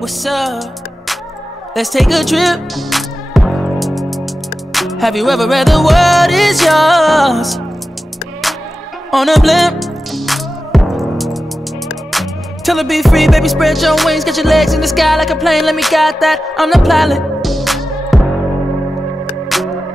What's up? Let's take a trip. Have you ever read the world is yours on a blimp? Tell her be free, baby. Spread your wings, get your legs in the sky like a plane. Let me guide that. I'm the pilot.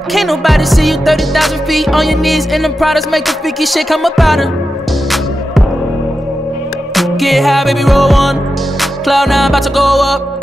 Can't nobody see you 30,000 feet on your knees And the products. Make the freaky shit come up out her. Get high, baby, roll one. Cloud nine, about to go up.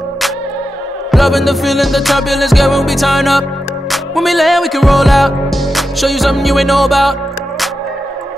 Loving the feeling, the turbulence, girl, when we turn up. When we land, we can roll out. Show you something you ain't know about.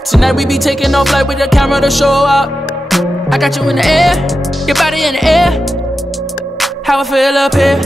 Tonight we be taking off like with the camera to show out. I got you in the air, your body in the air. How I feel up here.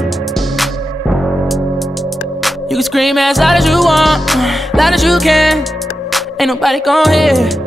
You can scream as loud as you want, loud as you can. Ain't nobody gon' hear.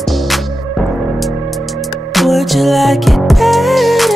Would you like it better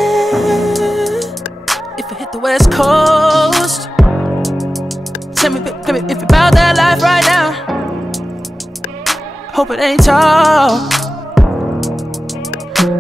if I hit the West Coast? Tell me, tell me if you about that life right now. Hope it ain't tall.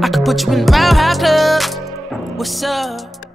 I could put you in the Mile High Club. What's up?